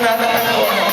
nada na cor.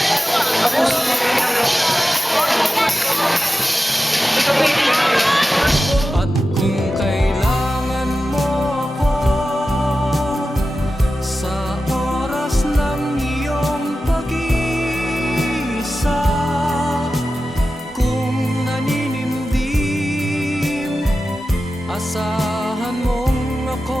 Asahan mong ako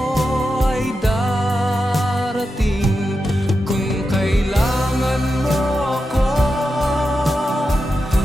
ay darating. Kung kailangan mo ako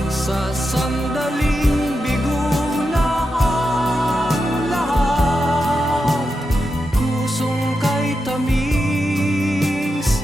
Sa sandaling bigo na ang lahat. Kusong kay tamis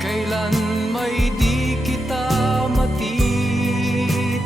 Kailan may di kita matitiis.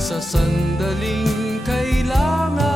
Sa sandaling kay